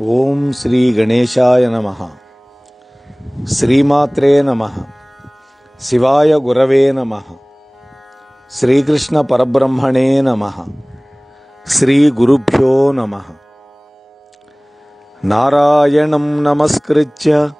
ఓం శ్రీ గణేశాయ నమ. శ్రీమాత్రే నమ. శివాయ గురవే నమ. శ్రీకృష్ణ పరబ్రహ్మణే నమ. శ్రీ గురుభ్యో నమ. నారాయణం నమస్కృత్య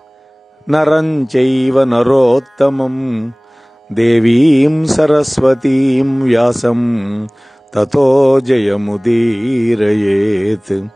నరం చైవ నరోత్తమం. దేవీం సరస్వతీం వ్యాసం. తతో జయముదీరయేత్.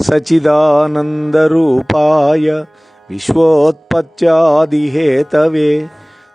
సచిదానందరూపాయ విశ్వోత్పత్యాదిహేతవే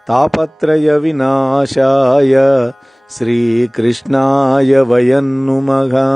తాపత్రయ వినాశాయ శ్రీకృష్ణాయ వయన్నుమగా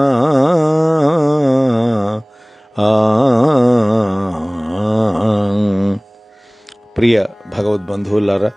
ఆ. ప్రియ భగవద్బంధువులారా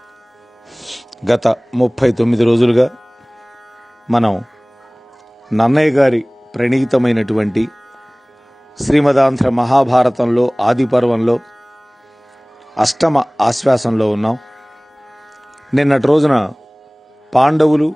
గత ముప్పై తొమ్మిది రోజులుగా మనం నన్నయ్య గారి ప్రణీతమైనటువంటి శ్రీమదాంధ్ర మహాభారతంలో ఆది పర్వంలో అష్టమ ఆశ్వాసంలో ఉన్నాం. నిన్నటి రోజున పాండవులు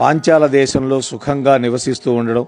పాంచాల దేశంలో సుఖంగా నివసిస్తూ ఉండడం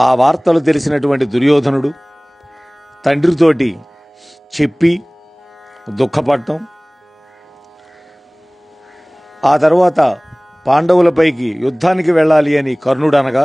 ఆ వార్తలు తెలిసినటువంటి దుర్యోధనుడు తండ్రితోటి చెప్పి దుఃఖపడటం ఆ తర్వాత పాండవులపైకి యుద్ధానికి వెళ్ళాలి అని కర్ణుడు అనగా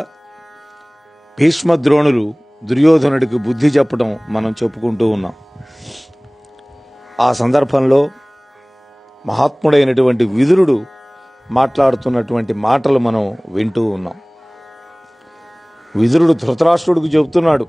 భీష్మద్రోణులు దుర్యోధనుడికి బుద్ధి చెప్పడం మనం చెప్పుకుంటూ ఉన్నాం. ఆ సందర్భంలో మహాత్ముడైనటువంటి విదురుడు మాట్లాడుతున్నటువంటి మాటలు మనం వింటూ ఉన్నాం. విదురుడు ధృతరాష్ట్రుడికి చెబుతున్నాడు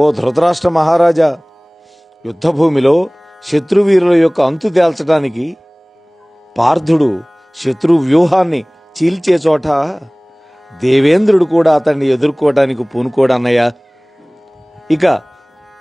ఓ ధృతరాష్ట్ర మహారాజా యుద్ధభూమిలో శత్రువీరుల యొక్క అంతు తేల్చడానికి పార్థుడు శత్రు వ్యూహాన్ని చీల్చే చోట దేవేంద్రుడు కూడా అతన్ని ఎదుర్కోవడానికి పూనుకోడన్నయ్య ఇక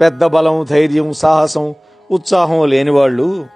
పెద్ద బలం ధైర్యం సాహసం ఉత్సాహం లేనివాళ్ళు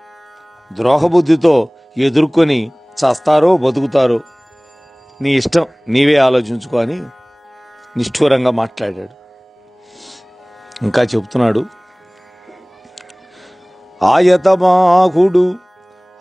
ద్రోహబుద్ధితో ఎదుర్కొని చస్తారో బతుకుతారో నీ ఇష్టం నీవే ఆలోచించుకో అని నిష్ఠూరంగా మాట్లాడాడు. ఇంకా చెప్తున్నాడు. ఆయతమాహుడు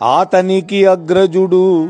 ఆతనికి అగ్రజుడు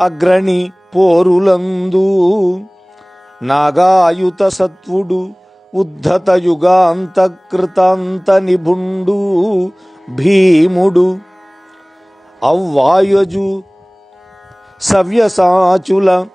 అగ్రణి పోరులందు నాగాయుత సత్వుడు ఉద్ధత యుగాంతకృతాంత నిభుండు భీముడు. అవ్వాయజు సవ్యసాచుల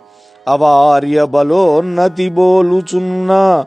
అవార్య బలోన్నతి బోలుచున్న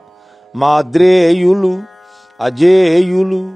మాద్రేయులు అజేయులు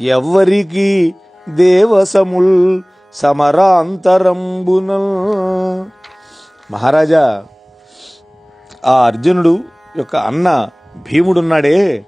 ఎవ్వరికి దేవసముల్ సమరాంతరంబున మహారాజా ఆ అర్జునుడు యొక్క అన్న భీముడున్నాడే.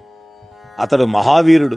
అతడు మహావీరుడు.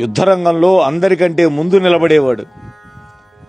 యుద్ధరంగంలో అందరికంటే ముందు నిలబడేవాడు.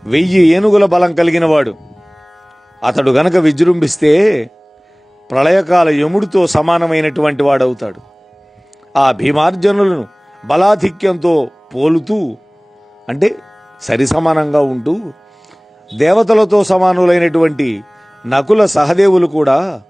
వెయ్యి ఏనుగుల బలం కలిగినవాడు. అతడు గనక విజృంభిస్తే ప్రళయకాల యముడితో సమానమైనటువంటి వాడవుతాడు. ఆ భీమార్జనులను బలాధిక్యంతో పోలుతూ అంటే సరి సమానంగా ఉంటూ దేవతలతో సమానులైనటువంటి నకుల సహదేవులు కూడా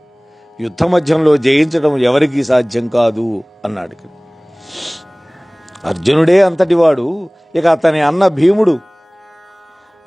యుద్ధ మధ్యంలో జయించడం ఎవరికీ సాధ్యం కాదు అన్నాడు అర్జునుడే అంతటివాడు ఇక అతని అన్న భీముడు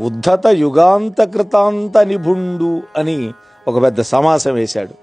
ఉద్ధత యుగాంత కృతాంత నిభుండు అని ఒక పెద్ద సమాసం వేశాడు.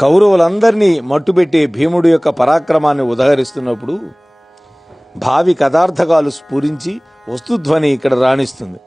కౌరవులందరినీ మట్టుబెట్టే భీముడు యొక్క పరాక్రమాన్ని ఉదహరిస్తున్నప్పుడు భావి కథార్థకాలు స్ఫురించి వస్తుధ్వని ఇక్కడ రాణిస్తుంది.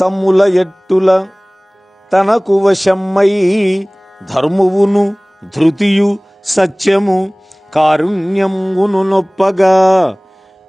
తమ్ముల ఎట్టుల తనకు వశమ్మై ధర్మువును ధృతియు సత్యము కారుణ్యమును నొప్పగా.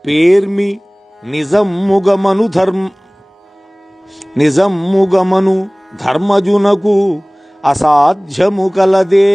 పేర్మి నిజమ్ముగమను ధర్మ నిజమ్ముగమను ధర్మజునకు అసాధ్యము కలదే.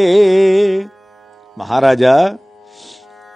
మహారాజా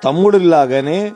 తమ్ముడిలాగానే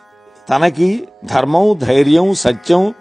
తనకి ధర్మం ధైర్యం సత్యం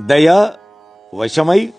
దయ వశమై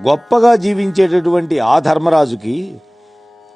గొప్పగా జీవించేటటువంటి ఆ ధర్మరాజుకి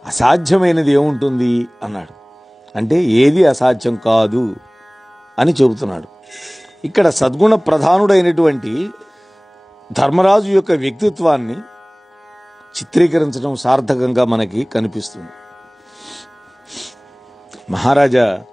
అసాధ్యమైనది ఏముంటుంది అన్నాడు. అంటే ఏది అసాధ్యం కాదు అని చెబుతున్నాడు. ఇక్కడ సద్గుణ ప్రధానుడైనటువంటి ధర్మరాజు యొక్క వ్యక్తిత్వాన్ని చిత్రీకరించడం సార్థకంగా మనకి కనిపిస్తుంది. మహారాజా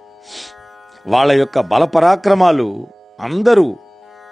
వాళ్ళ యొక్క బలపరాక్రమాలు అందరూ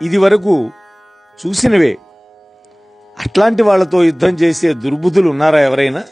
ఇది వరకు చూసినవే. అట్లాంటి వాళ్ళతో యుద్ధం చేసే దుర్బుద్ధులు ఉన్నారా ఎవరైనా?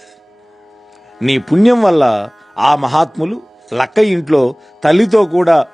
నీ పుణ్యం వల్ల ఆ మహాత్ములు లక్క ఇంట్లో తల్లితో కూడా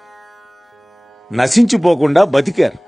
నశించిపోకుండా బతికారు.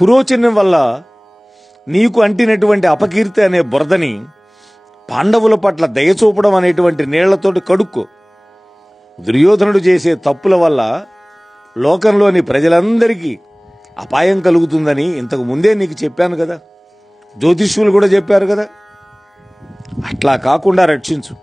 పురోచనం వల్ల నీకు అంటినటువంటి అపకీర్తి అనే బురదని పాండవుల పట్ల దయచూపడం అనేటువంటి నీళ్ళతోటి కడుక్కో. దుర్యోధనుడు చేసే తప్పుల వల్ల లోకంలోని ప్రజలందరికీ అపాయం కలుగుతుందని ఇంతకు ముందే నీకు చెప్పాను కదా. జ్యోతిష్యులు కూడా చెప్పారు కదా. అట్లా కాకుండా రక్షించు.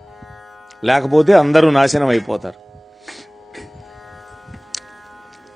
లేకపోతే అందరూ నాశనం అయిపోతారు.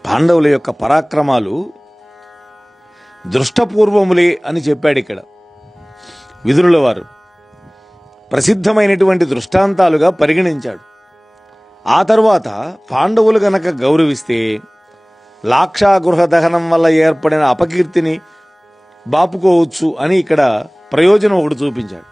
పాండవుల యొక్క పరాక్రమాలు దృష్టపూర్వములే అని చెప్పాడు ఇక్కడ విదురుల వారు. ప్రసిద్ధమైనటువంటి దృష్టాంతాలుగా పరిగణించాడు. ఆ తర్వాత పాండవులు గనక గౌరవిస్తే లాక్షా గృహ దహనం వల్ల ఏర్పడిన అపకీర్తిని బాపుకోవచ్చు అని ఇక్కడ ప్రయోజనం ఒకటి చూపించాడు.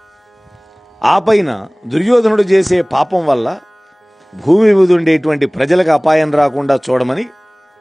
ఆ పైన దుర్యోధనుడు చేసే పాపం వల్ల భూమి మీద ఉండేటువంటి ప్రజలకు అపాయం రాకుండా చూడమని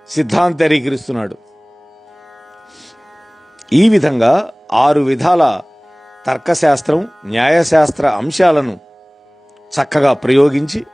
సిద్ధాంతరీకరిస్తున్నాడు. ఈ విధంగా ఆరు విధాల తర్కశాస్త్రం న్యాయశాస్త్ర అంశాలను చక్కగా ప్రయోగించి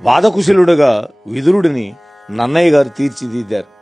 వాదకుశలుడుగా విదురుడిని నన్నయ్య గారు తీర్చిదిద్దారు.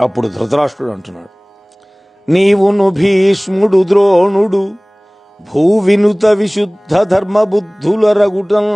అప్పుడు ధృతరాష్ట్రుడు అంటున్నాడు నీవును భీష్ముడు ద్రోణుడు భూవినుత విశుద్ధ ధర్మబుద్ధుల రగుటం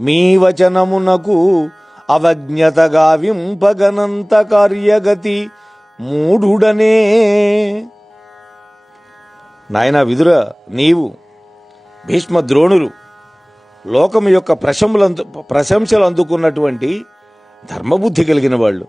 మీ వచనమునకు అవజ్ఞతగా వింపగనంత కార్యగతి మూఢుడనే. నాయనా విదుర నీవు భీష్మ ద్రోణులు లోకం యొక్క ప్రశంసలు ప్రశంసలు అందుకున్నటువంటి ధర్మబుద్ధి కలిగిన వాళ్ళు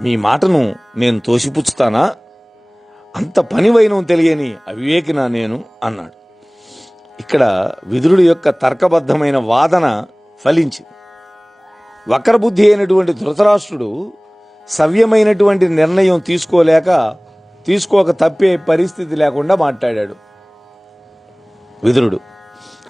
మీ మాటను నేను తోసిపుచ్చుతానా? అంత పనివైనం తెలియని అవివేకిన నేను అన్నాడు. ఇక్కడ విదురుడి యొక్క తర్కబద్ధమైన వాదన ఫలించింది. వక్రబుద్ధి అయినటువంటి ధృతరాష్ట్రుడు సవ్యమైనటువంటి నిర్ణయం తీసుకోలేక తీసుకోక తప్పే పరిస్థితి లేకుండా మాట్లాడాడు. విదురుడు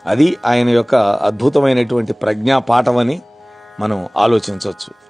అది ఆయన యొక్క అద్భుతమైనటువంటి ప్రజ్ఞా పాఠమని మనం ఆలోచించవచ్చు.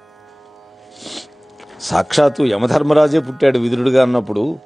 సాక్షాత్తు యమధర్మరాజే పుట్టాడు విదురుడుగా అన్నప్పుడు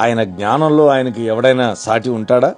ఆయన జ్ఞానంలో ఆయనకి ఎవడైనా సాటి ఉంటాడా?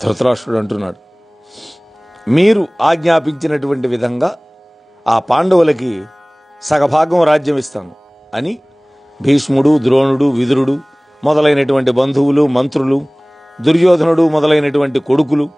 ధృతరాష్ట్రుడు అంటున్నాడు మీరు ఆజ్ఞాపించినటువంటి విధంగా ఆ పాండవులకి సగభాగం రాజ్యం ఇస్తాను అని భీష్ముడు ద్రోణుడు విదురుడు మొదలైనటువంటి బంధువులు మంత్రులు దుర్యోధనుడు మొదలైనటువంటి కొడుకులు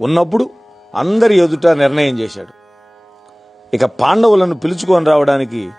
ఉన్నప్పుడు అందరి ఎదుట నిర్ణయం చేశాడు. ఇక పాండవులను పిలుచుకొని రావడానికి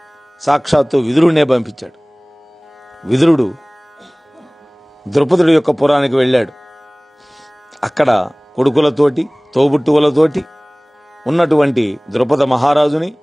సాక్షాత్తు విదురుడినే పంపించాడు. విదురుడు ద్రుపదుడు యొక్క పురానికి వెళ్ళాడు. అక్కడ కొడుకులతోటి తోబుట్టువులతోటి ఉన్నటువంటి ద్రుపద మహారాజుని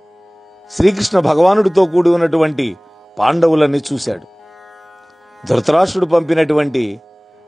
శ్రీకృష్ణ భగవానుడితో కూడి ఉన్నటువంటి పాండవులని చూశాడు. ధృతరాష్ట్రుడు పంపినటువంటి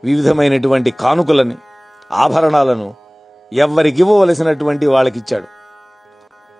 వివిధమైనటువంటి కానుకలని ఆభరణాలను ఎవ్వరికివ్వవలసినటువంటి వాళ్ళకిచ్చాడు.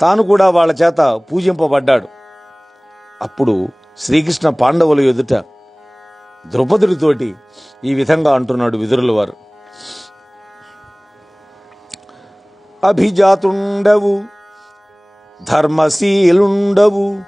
తాను కూడా వాళ్ళ చేత పూజింపబడ్డాడు. అప్పుడు శ్రీకృష్ణ పాండవుల ఎదుట ద్రౌపదుడితోటి ఈ విధంగా అంటున్నాడు విదురుల వారు అభిజాతుండవు ధర్మశీలుండవు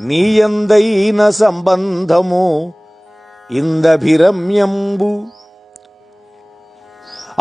నీయందైన సంబంధము ఇందభిరమ్యంబు.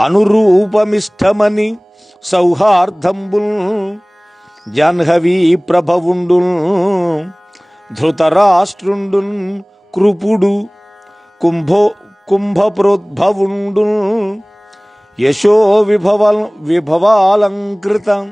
అనురూపమిష్టమని సౌహార్ధంబుల్ జాహ్నవీ ప్రభవుండు ధృతరాష్ట్రుండు కృపుడు కుంభో కుంభప్రోద్భవుండు యశో విభవ విభవాలంకృత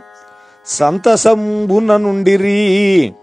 సంతసంబున నుండిరి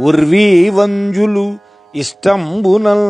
ఉర్వీ వంజులు ఇష్టంబునల్.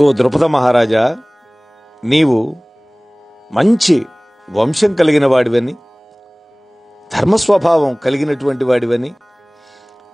ఓ ద్రుపద మహారాజా నీవు మంచి వంశం కలిగిన వాడివని ధర్మస్వభావం కలిగినటువంటి వాడివని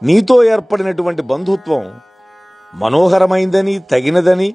నీతో ఏర్పడినటువంటి బంధుత్వం మనోహరమైందని తగినదని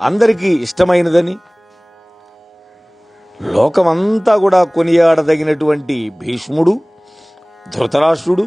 అందరికీ ఇష్టమైనదని లోకమంతా కూడా కొనియాడదగినటువంటి భీష్ముడు ధృతరాష్ట్రుడు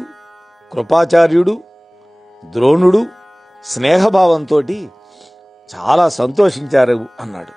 కృపాచార్యుడు ద్రోణుడు స్నేహభావంతో చాలా సంతోషించారు అన్నాడు.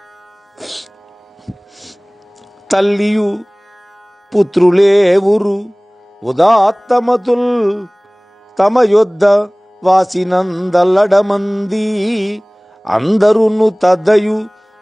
తల్లియు పుత్రులేవురు ఉదాత్తమతుల్ తమ యొద్ద వాసినందల్లడమంది అందరును తదయు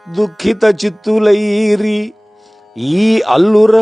దుఃఖిత చిత్తులైరి. ఈ అల్లుర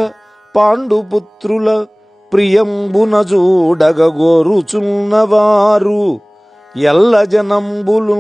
పాండుపుత్రుల ప్రియంబున చూడగోరుచున్నవారు ఎల్ల జనంబులు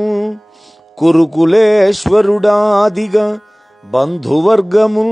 కురుకులేశ్వరుడాదిగా బంధువర్గము.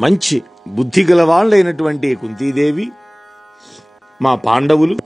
మంచి బుద్ధి గలవాళ్ళైనటువంటి కుంతీదేవి మా పాండవులు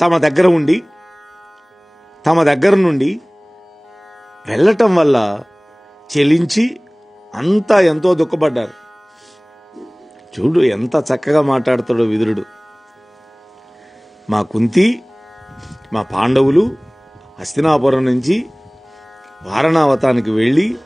తమ దగ్గర ఉండి తమ దగ్గర నుండి వెళ్ళటం వల్ల చెలించి అంతా ఎంతో దుఃఖపడ్డారు. చూడు ఎంత చక్కగా మాట్లాడతాడో విదురుడు. మా కుంతి మా పాండవులు హస్తినాపురం నుంచి వారణావతానికి వెళ్ళి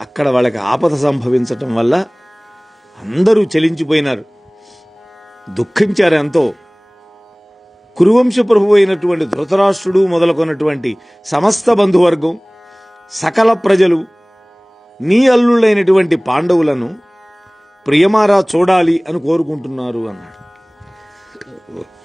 అక్కడ వాళ్ళకి ఆపద సంభవించటం వల్ల అందరూ చలించిపోయినారు. దుఃఖించారు ఎంతో. కురువంశ ప్రభు అయినటువంటి ధృతరాష్ట్రుడు మొదలుకొన్నటువంటి సమస్త బంధువర్గం సకల ప్రజలు నీ అల్లుళ్ళైనటువంటి పాండవులను ప్రియమారా చూడాలి అని కోరుకుంటున్నారు అన్నాడు.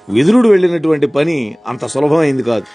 విదురుడు వెళ్ళినటువంటి పని అంత సులభమైంది కాదు.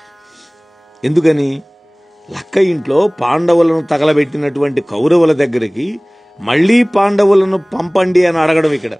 ఎందుకని? లక్క ఇంట్లో పాండవులను తగలబెట్టినటువంటి కౌరవుల దగ్గరికి మళ్ళీ పాండవులను పంపండి అని అడగడం ఇక్కడ.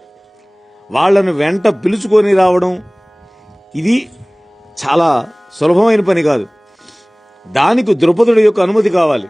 వాళ్ళను వెంట పిలుచుకొని రావడం ఇది చాలా సులభమైన పని కాదు. దానికి ద్రుపదుడి యొక్క అనుమతి కావాలి.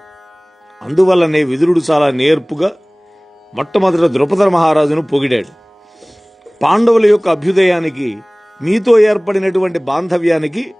అందువల్లనే విదురుడు చాలా నేర్పుగా మొట్టమొదట ద్రుపద మహారాజును పొగిడాడు. పాండవుల యొక్క అభ్యుదయానికి మీతో ఏర్పడినటువంటి బాంధవ్యానికి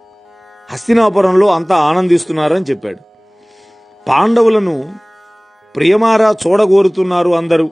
హస్తినాపురంలో అంతా ఆనందిస్తున్నారని చెప్పాడు. పాండవులను ప్రియమారా చూడగోరుతున్నారు అందరూ.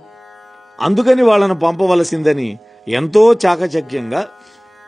అందుకని వాళ్ళను పంపవలసిందని ఎంతో చాకచక్యంగా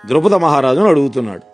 ద్రుపద మహారాజును అడుగుతున్నాడు.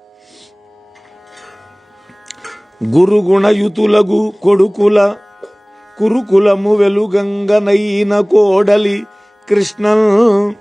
గురుగుణయుతులగు కొడుకుల కురుకులము వెలుగంగనైన కోడలి కృష్ణన్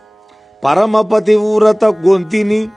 పరమపతివ్రత గొంతిని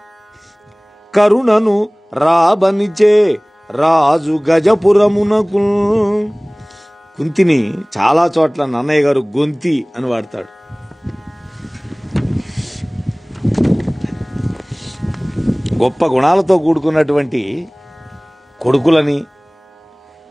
కరుణను రాబనిచే రాజు గజపురమునకు. కుంతిని చాలా చోట్ల నన్నయ్య గారు గొంతి అని వాడతాడు. గొప్ప గుణాలతో కూడుకున్నటువంటి కొడుకులని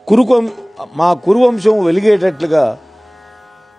కురుకం మా కురువంశం వెలిగేటట్లుగా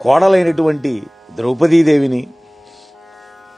కోడలైనటువంటి ద్రౌపదీదేవిని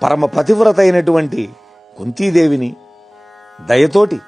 పరమ పతివ్రత అయినటువంటి కుంతీదేవిని దయతోటి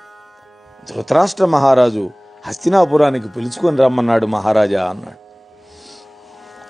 ధృతరాష్ట్ర మహారాజు హస్తినాపురానికి పిలుచుకొని రమ్మన్నాడు మహారాజా అన్నాడు.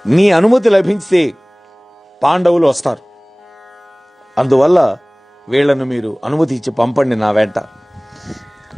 నీ అనుమతి లభించితే పాండవులు వస్తారు. అందువల్ల వీళ్ళను మీరు అనుమతి ఇచ్చి పంపండి నా వెంట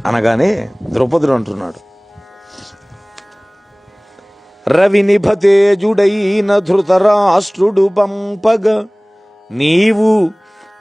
అనగానే ద్రౌపదుడు అంటున్నాడు. రవి నిభతేజుడైన ధృతరాష్ట్రుడు పంపగ నీవు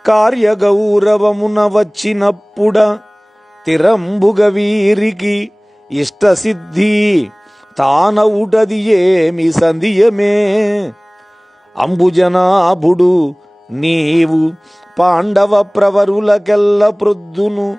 కార్యగౌరవమున వచ్చినప్పుడ తిరంబుగ వీరికి ఇష్టసిద్ధి తానవుటది ఏమి సంధియమే. అంబుజనాభుడు నీవు పాండవ ప్రవరులకెల్ల ప్రొద్దును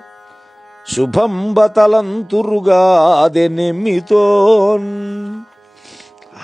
శుభంబతలంతురుగాదెనెమ్మితో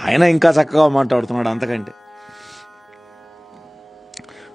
ఆయన ఇంకా చక్కగా మాట్లాడుతున్నాడు అంతకంటే.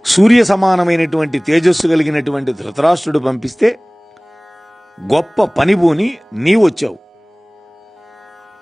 సూర్య సమానమైనటువంటి తేజస్సు కలిగినటువంటి ధృతరాష్ట్రుడు పంపిస్తే గొప్ప పనిభూని నీవు వచ్చావు.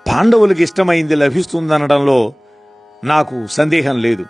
పాండవులకు ఇష్టమైంది లభిస్తుందనడంలో నాకు సందేహం లేదు.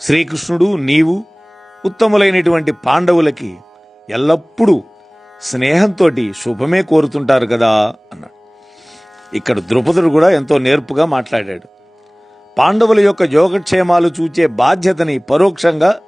శ్రీకృష్ణుడు నీవు ఉత్తములైనటువంటి పాండవులకి ఎల్లప్పుడూ స్నేహంతో శుభమే కోరుతుంటారు కదా అన్నాడు. ఇక్కడ ద్రుపదుడు కూడా ఎంతో నేర్పుగా మాట్లాడాడు. పాండవుల యొక్క యోగక్షేమాలు చూచే బాధ్యతని పరోక్షంగా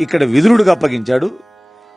ఇక్కడ విదురుడికి అప్పగించాడు.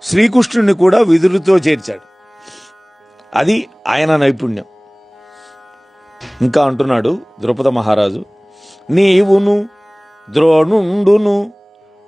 శ్రీకృష్ణుడిని కూడా విదురుతో చేర్చాడు. అది ఆయన నైపుణ్యం. ఇంకా అంటున్నాడు ద్రుపద మహారాజు నీవును ద్రోణుండును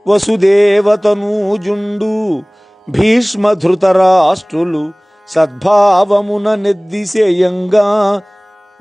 వసుదేవతనూజుండు భీష్మ ధృతరాష్ట్రులు సద్భావమున నెద్దిసేయంగా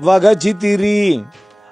వగచితిరి.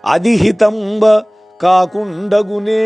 అధిహితంబ కాకుండగునే.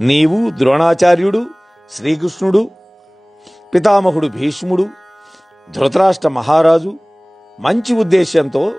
నీవు ద్రోణాచార్యుడు శ్రీకృష్ణుడు పితామహుడు భీష్ముడు ధృతరాష్ట్ర మహారాజు మంచి ఉద్దేశంతో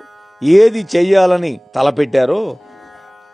ఏది చెయ్యాలని తలపెట్టారో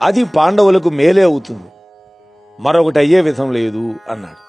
అది పాండవులకు మేలే అవుతుంది. మరొకటి అయ్యే విధం లేదు అన్నాడు.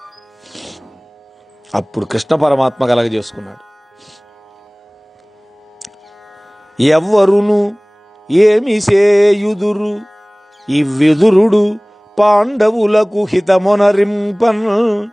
అప్పుడు కృష్ణ పరమాత్మ కలగజేసుకున్నాడు. ఎవ్వరును ఏమి సేయుదురు ఇవ్విదురుడు పాండవులకు హితమొనరింపన్.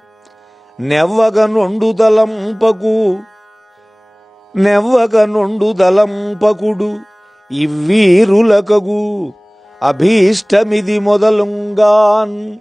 నెవ్వగ నొండు తలంపకు నెవ్వగ నొండు తలంపకుడు ఇవ్వీరులకగు. అభీష్టమిది మొదలుంగాన్.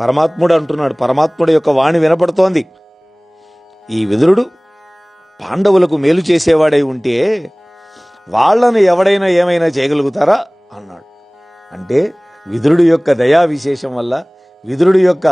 పరమాత్ముడు అంటున్నాడు పరమాత్ముడు యొక్క వాణి వినపడుతోంది. ఈ విదురుడు పాండవులకు మేలు చేసేవాడై ఉంటే వాళ్ళను ఎవడైనా ఏమైనా చేయగలుగుతారా? అన్నాడు. అంటే విదురుడి యొక్క దయా విశేషం వల్ల విదురుడి యొక్క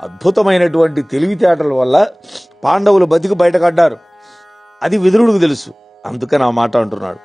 అద్భుతమైనటువంటి తెలివితేటల వల్ల పాండవులు బతికి బయటపడ్డారు. అది విదురుడికి తెలుసు. అందుకని ఆ మాట అంటున్నాడు.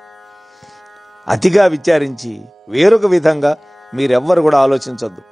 అతిగా విచారించి వేరొక విధంగా మీరెవ్వరు కూడా ఆలోచించద్దు.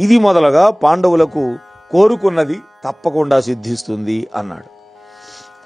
ఇది మొదలుగా పాండవులకు కోరుకున్నది తప్పకుండా సిద్ధిస్తుంది అన్నాడు.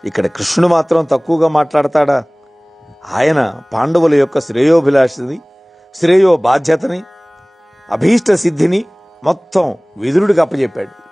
ఇక్కడ కృష్ణుడు మాత్రం తక్కువగా మాట్లాడతాడా? ఆయన పాండవుల యొక్క శ్రేయోభిలాషిని శ్రేయో బాధ్యతని అభీష్ట సిద్ధిని మొత్తం విదురుడికి అప్పచెప్పాడు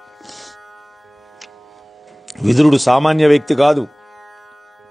విదురుడు సామాన్య వ్యక్తి కాదు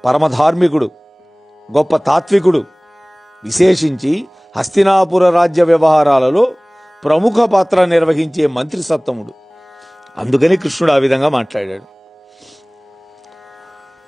పరమధార్మికుడు గొప్ప తాత్వికుడు. విశేషించి హస్తినాపుర రాజ్య వ్యవహారాలలో ప్రముఖ పాత్ర నిర్వహించే మంత్రి సత్తముడు. అందుకని కృష్ణుడు ఆ విధంగా మాట్లాడాడు.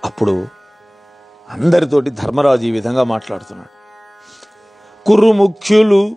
అప్పుడు అందరితోటి ధర్మరాజు ఈ విధంగా మాట్లాడుతున్నాడు. కురుముఖ్యులు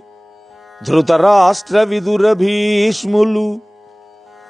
ధృతరాష్ట్ర విదుర భీష్ములు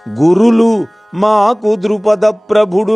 గురులు మాకు ద్రుపద ప్రభుడు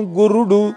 గురుడు.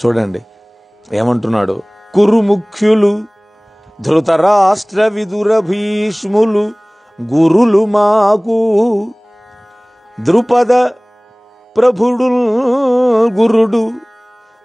చూడండి ఏమంటున్నాడు? కురుముఖ్యులు ధృతరాష్ట్ర విదుర భీష్ములు గురులు మాకు ద్రుపద ప్రభుడు గురుడు.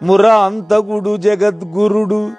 మురాంతకుడు జగద్గురుడు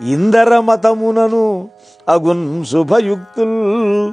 ఇందర మతమునను అగున్ శుభయుక్తుల్.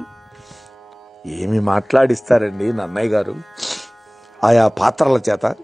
ఏమి మాట్లాడిస్తారండి నన్నయ్య గారు? ఆయా పాత్రల చేత.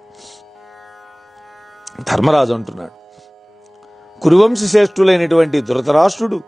ధర్మరాజు అంటున్నాడు. కురువంశ శ్రేష్ఠులైనటువంటి ధృతరాష్ట్రుడు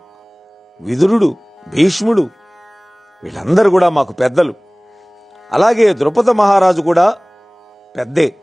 విదురుడు భీష్ముడు వీళ్ళందరూ కూడా మాకు పెద్దలు. అలాగే ద్రుపద మహారాజు కూడా పెద్దే.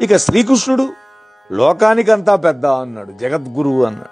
ఇక శ్రీకృష్ణుడు లోకానికంతా పెద్ద అన్నాడు జగద్గురువు అన్నాడు.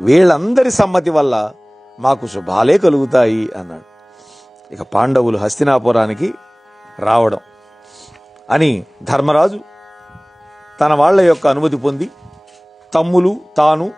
వీళ్ళందరి సమ్మతి వల్ల మాకు శుభాలే కలుగుతాయి అన్నాడు. ఇక పాండవులు హస్తినాపురానికి రావడం అని ధర్మరాజు తన వాళ్ళ యొక్క అనుమతి పొంది తమ్ములు తాను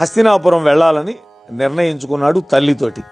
హస్తినాపురం వెళ్ళాలని నిర్ణయించుకున్నాడు తల్లితోటి.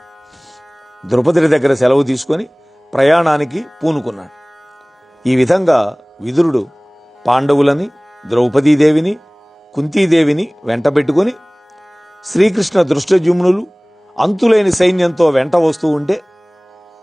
ద్రౌపది దగ్గర సెలవు తీసుకొని ప్రయాణానికి పూనుకున్నాడు. ఈ విధంగా విదురుడు పాండవులని ద్రౌపదీదేవిని కుంతీదేవిని వెంటబెట్టుకొని శ్రీకృష్ణ దృష్టజుమ్నులు అంతులేని సైన్యంతో వెంట వస్తూ ఉంటే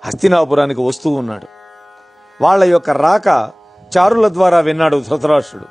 హస్తినాపురానికి వస్తూ ఉన్నాడు. వాళ్ళ యొక్క రాక చారుల ద్వారా విన్నాడు ధృతరాష్ట్రుడు.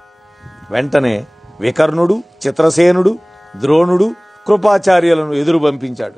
వెంటనే వికర్ణుడు చిత్రసేనుడు ద్రోణుడు కృపాచార్యులను ఎదురు పంపించాడు.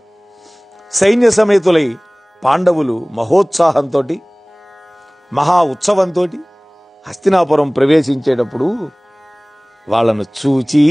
సైన్య సమేతులై పాండవులు మహోత్సాహంతో మహా ఉత్సవంతో హస్తినాపురం ప్రవేశించేటప్పుడు వాళ్ళను చూచి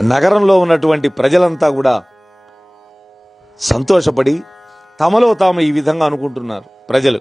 నగరంలో ఉన్నటువంటి ప్రజలంతా కూడా సంతోషపడి తమలో తాము ఈ విధంగా అనుకుంటున్నారు. ప్రజలు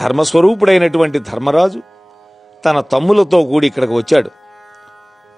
ధర్మస్వరూపుడైనటువంటి ధర్మరాజు తన తమ్ములతో కూడి ఇక్కడికి వచ్చాడు.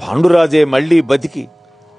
పాండురాజే మళ్ళీ బతికి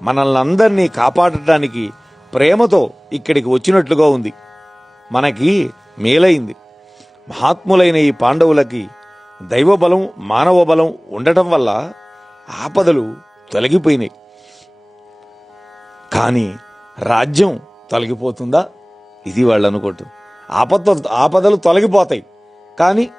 మనల్ని అందరినీ కాపాడటానికి ప్రేమతో ఇక్కడికి వచ్చినట్లుగా ఉంది. మనకి మేలైంది. మహాత్ములైన ఈ పాండవులకి దైవబలం మానవ బలం ఉండటం వల్ల ఆపదలు తొలగిపోయినాయి. కానీ రాజ్యం తొలగిపోతుందా? ఇది వాళ్ళు అనుకోవటం ఆపద ఆపదలు తొలగిపోతాయి. కానీ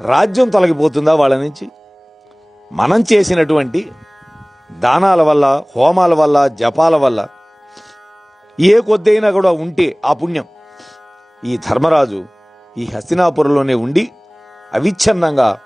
రాజ్యం తొలగిపోతుందా వాళ్ళ నుంచి? మనం చేసినటువంటి దానాల వల్ల హోమాల వల్ల జపాల వల్ల ఏ కొద్దైనా కూడా ఉంటే ఆ పుణ్యం. ఈ ధర్మరాజు ఈ హస్తినాపురంలోనే ఉండి అవిచ్ఛిన్నంగా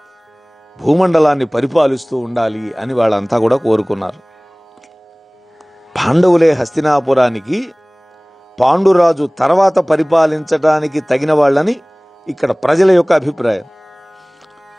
భూమండలాన్ని పరిపాలిస్తూ ఉండాలి అని వాళ్ళంతా కూడా కోరుకున్నారు. పాండవులే హస్తినాపురానికి పాండురాజు తర్వాత పరిపాలించడానికి తగిన వాళ్ళని ఇక్కడ ప్రజల యొక్క అభిప్రాయం.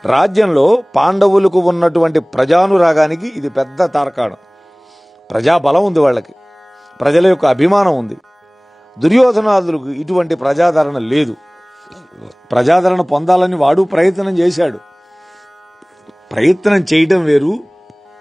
రాజ్యంలో పాండవులకు ఉన్నటువంటి ప్రజానురాగానికి ఇది పెద్ద తారకాణం. ప్రజాబలం ఉంది వాళ్ళకి. ప్రజల యొక్క అభిమానం ఉంది. దుర్యోధనాదులకు ఇటువంటి ప్రజాదరణ లేదు. ప్రజాదరణ పొందాలని వాడు ప్రయత్నం చేశాడు. ప్రయత్నం చేయటం వేరు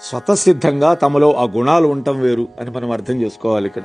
స్వతసిద్ధంగా తమలో ఆ గుణాలు ఉండటం వేరు అని మనం అర్థం చేసుకోవాలి ఇక్కడ.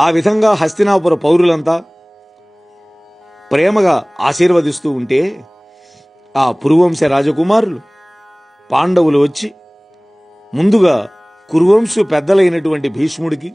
ఆ విధంగా హస్తినాపుర పౌరులంతా ప్రేమగా ఆశీర్వదిస్తూ ఉంటే ఆ పురువంశ రాజకుమారులు పాండవులు వచ్చి ముందుగా కురువంశ పెద్దలైనటువంటి భీష్ముడికి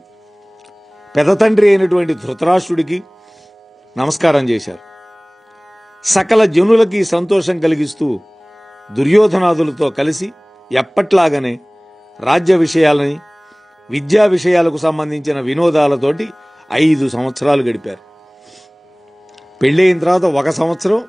పెద్ద తండ్రి అయినటువంటి ధృతరాష్ట్రుడికి నమస్కారం చేశారు. సకల జనులకి సంతోషం కలిగిస్తూ దుర్యోధనాదులతో కలిసి ఎప్పట్లాగనే రాజ్య విషయాలని విద్యా విషయాలకు సంబంధించిన వినోదాలతోటి ఐదు సంవత్సరాలు గడిపారు. పెళ్ళయిన తర్వాత ఒక సంవత్సరం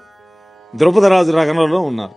ద్రౌపదరాజు రగణంలో ఉన్నారు.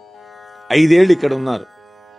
ఐదేళ్ళు ఇక్కడ ఉన్నారు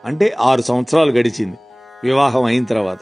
అంటే ఆరు సంవత్సరాలు గడిచింది. వివాహం అయిన తర్వాత.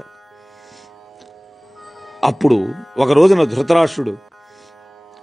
అప్పుడు ఒక రోజున ధృతరాష్ట్రుడు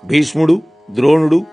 భీష్ముడు ద్రోణుడు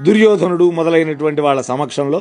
దుర్యోధనుడు మొదలైనటువంటి వాళ్ళ సమక్షంలో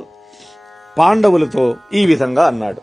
పాండవులతో ఈ విధంగా అన్నాడు.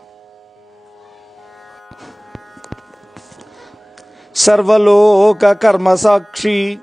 సర్వలోక కర్మ సాక్షి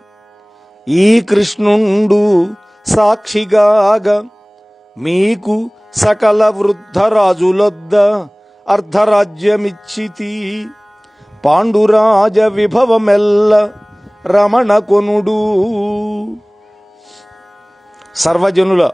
ఈ కృష్ణుండు సాక్షిగాగా మీకు సకల వృద్ధరాజులొద్ద అర్ధరాజ్యమిచ్చితి. పాండురాజ విభవమెల్ల రమణ కొనుడు. సర్వజనుల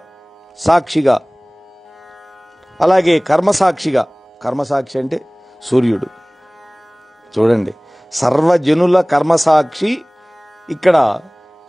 సాక్షిగా అలాగే కర్మసాక్షిగా కర్మసాక్షి అంటే సూర్యుడు. చూడండి సర్వజనుల కర్మసాక్షి ఇక్కడ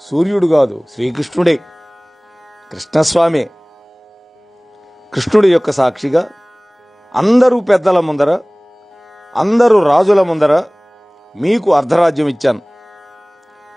సూర్యుడు కాదు శ్రీకృష్ణుడే కృష్ణస్వామి. కృష్ణుడి యొక్క సాక్షిగా అందరూ పెద్దల ముందర అందరూ రాజుల ముందర మీకు అర్ధరాజ్యం ఇచ్చాను.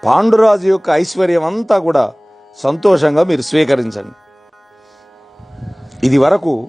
పాండురాజు యొక్క ఐశ్వర్యం అంతా కూడా సంతోషంగా మీరు స్వీకరించండి. ఇది వరకు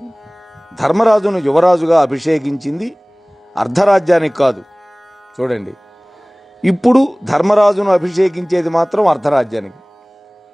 ధర్మరాజును యువరాజుగా అభిషేకించింది అర్ధరాజ్యానికి కాదు. చూడండి. ఇప్పుడు ధర్మరాజును అభిషేకించేది మాత్రం అర్ధరాజ్యానికి.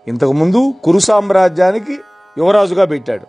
ఇంతకుముందు కురు సామ్రాజ్యానికి యువరాజుగా పెట్టాడు.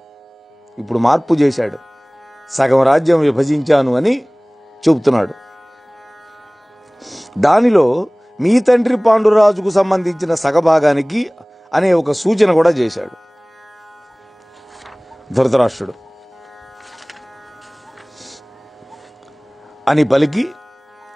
ఇప్పుడు మార్పు చేశాడు. సగం రాజ్యం విభజించాను అని చెబుతున్నాడు దానిలో మీ తండ్రి పాండురాజుకు సంబంధించిన సగభాగానికి అనే ఒక సూచన కూడా చేశాడు. ధృతరాష్ట్రుడు. అని పలికి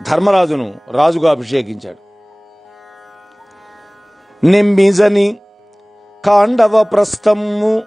ధర్మరాజును రాజుగా అభిషేకించాడు. నిమ్మిజని కాండవ ప్రస్థము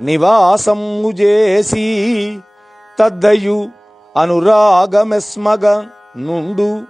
నివాసము చేసి తద్దయు అనురాగమెస్మగ నుండు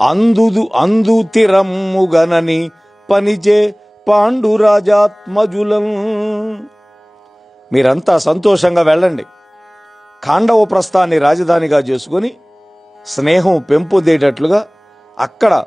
అందుదు అందు తిరమ్ముగనని పనిచే పాండురాజాత్మజులం. మీరంతా సంతోషంగా వెళ్ళండి. ఖాండవ ప్రస్థాన్ని రాజధానిగా చేసుకొని స్నేహం పెంపొందేటట్లుగా అక్కడ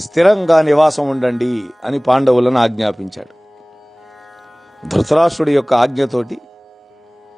స్థిరంగా నివాసం ఉండండి అని పాండవులను ఆజ్ఞాపించాడు. ధృతరాష్ట్రుడి యొక్క ఆజ్ఞతోటి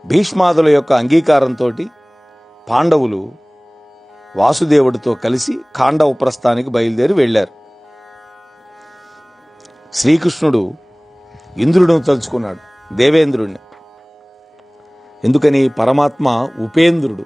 భీష్మాదుల యొక్క అంగీకారంతో పాండవులు వాసుదేవుడితో కలిసి కాండవ ప్రస్థానికి బయలుదేరి వెళ్ళారు. శ్రీకృష్ణుడు ఇంద్రుడిని తలుచుకున్నాడు దేవేంద్రుడిని ఎందుకని? పరమాత్మ ఉపేంద్రుడు.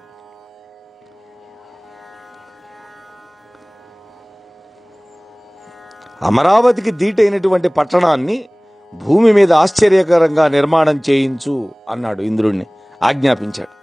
అమరావతికి దీటైనటువంటి పట్టణాన్ని భూమి మీద ఆశ్చర్యకరంగా నిర్మాణం చేయించు అన్నాడు ఇంద్రుణ్ణి ఆజ్ఞాపించాడు.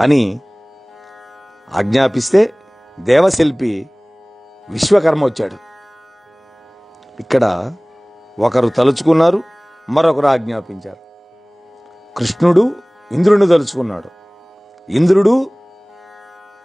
అని ఆజ్ఞాపిస్తే దేవశిల్పి విశ్వకర్మ వచ్చాడు. ఇక్కడ ఒకరు తలుచుకున్నారు మరొకరు ఆజ్ఞాపించారు. కృష్ణుడు ఇంద్రుని తలుచుకున్నాడు. ఇంద్రుడు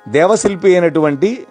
దేవశిల్పి అయినటువంటి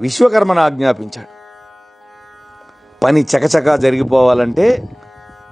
విశ్వకర్మను ఆజ్ఞాపించాడు. పని చకచకా జరిగిపోవాలంటే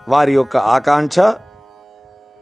వారి యొక్క ఆకాంక్ష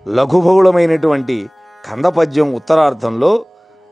లఘుబహుళమైనటువంటి కందపద్యం ఉత్తరార్థంలో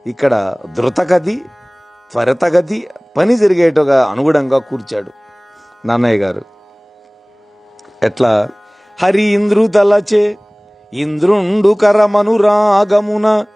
ఇక్కడ ధృతగతి త్వరితగతి పని జరిగేటగా అనుగుణంగా కూర్చాడు నాన్నయ్య గారు. ఎట్లా? హరి ఇంద్రు తలచే ఇంద్రుండు కరమను రాగమున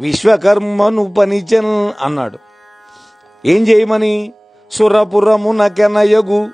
విశ్వకర్మను పనిచెన్ అన్నాడు. ఏం చేయమని? సురపురమున కెనయగు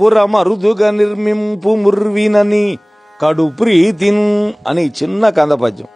పురమరుదుగా నిర్మింపు ముర్వినని కడు ప్రీతిన్ అని చిన్న కందపద్యం.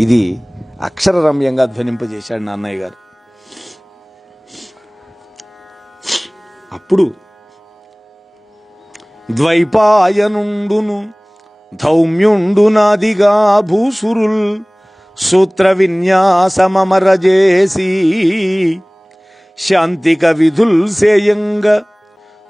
ఇది అక్షరరమ్యంగా ధ్వనింపజేశాడు నాన్నయ్య గారు. అప్పుడు ద్వైపాయనుండును ధౌమ్యుండునాదిగా భూసురుల్ సూత్ర విన్యాసమరజేసి శాంతిక విధుల్ సేయంగ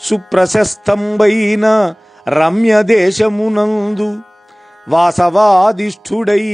సుప్రశస్తంబైన రమ్య దేశమునందు వాసవాదిష్ఠుడై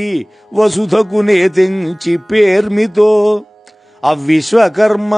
వసుధకు నేతించి పేర్మితో అవిశ్వకర్మ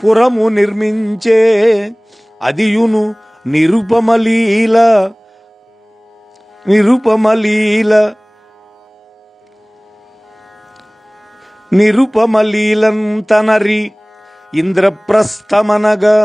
పురము నిర్మించే అదియును నిరుపమలీల నిరుపమలీల నిరుపమలీలంతనరి ఇంద్రప్రస్థమనగా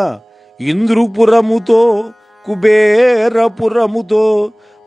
ఇంద్రుపురముతో కుబేరపురముతో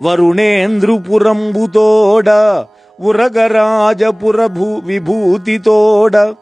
వరుణేంద్రుపురంబుతోడ ఉరగరాజపుర భూ విభూతితోడ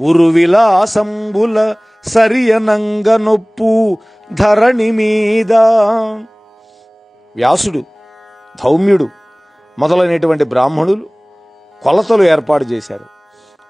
ఉరు విలాసంబుల సరియనంగ నొప్పు ధరణి మీద వ్యాసుడు ధౌమ్యుడు మొదలైనటువంటి బ్రాహ్మణులు కొలతలు ఏర్పాటు చేశారు.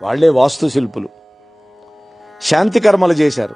వాళ్ళే వాస్తుశిల్పులు. శాంతి కర్మలు చేశారు.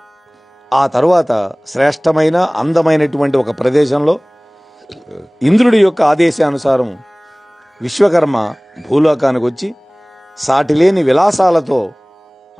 ఆ తర్వాత శ్రేష్టమైన అందమైనటువంటి ఒక ప్రదేశంలో ఇంద్రుడి యొక్క ఆదేశానుసారం విశ్వకర్మ భూలోకానికి వచ్చి సాటిలేని విలాసాలతో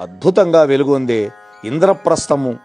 అద్భుతంగా వెలుగొందే ఇంద్రప్రస్థము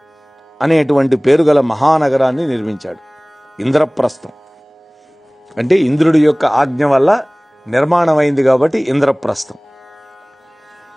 అనేటువంటి పేరు గల మహానగరాన్ని నిర్మించాడు. ఇంద్రప్రస్థం. అంటే ఇంద్రుడి యొక్క ఆజ్ఞ వల్ల నిర్మాణమైంది కాబట్టి ఇంద్రప్రస్థం.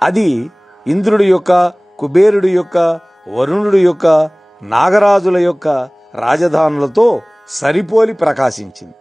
అది ఇంద్రుడి యొక్క కుబేరుడి యొక్క వరుణుడి యొక్క నాగరాజుల యొక్క రాజధానులతో సరిపోలి ప్రకాశించింది.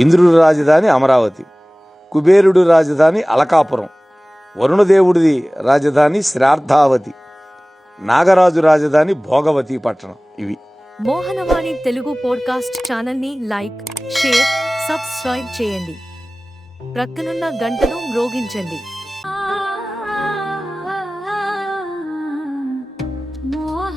ఇంద్రుడు రాజధాని అమరావతి కుబేరుడు రాజధాని అలకాపురం వరుణదేవుడిది రాజధాని శ్రార్థావతి నాగరాజు రాజధాని భోగవతి పట్టణం ఇవి. మోహనవాణి తెలుగు పోడ్కాస్ట్ ఛానల్ని లైక్ షేర్ సబ్స్క్రైబ్ చేయండి. ప్రక్కనున్న గంటను మ్రోగించండి.